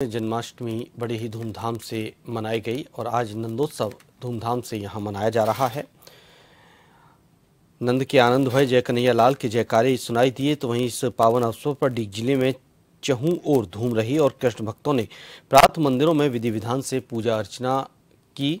जन्माष्टमी बड़े ही धूमधाम से मनाई गई और आज नंदोत्सव धूमधाम से यहाँ मनाया जा रहा है। नंद के आनंद भय, जय कन्हैया लाल की जयकारे सुनाई दिए तो वहीं इस पावन अवसर पर डीग ज़िले में चहू ओर धूम रही और कृष्ण भक्तों ने प्रात मंदिरों में विधि विधान से पूजा अर्चना की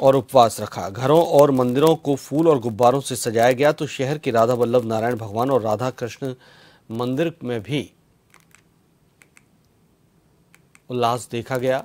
और उपवास रखा। घरों और मंदिरों को फूल और गुब्बारों से सजाया गया तो शहर के राधा वल्लभ नारायण भगवान और राधा कृष्ण मंदिर में भी उल्लास देखा गया।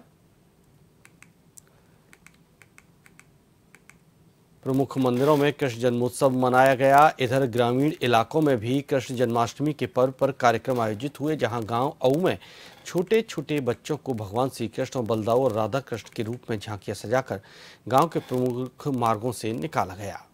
प्रमुख मंदिरों में कृष्ण जन्मोत्सव मनाया गया। इधर ग्रामीण इलाकों में भी कृष्ण जन्माष्टमी के पर्व पर कार्यक्रम आयोजित हुए, जहाँ गाँव अऊ में छोटे छोटे बच्चों को भगवान श्री कृष्ण और बलदाव और राधा कृष्ण के रूप में झांकियाँ सजाकर गाँव के प्रमुख मार्गों से निकाला गया।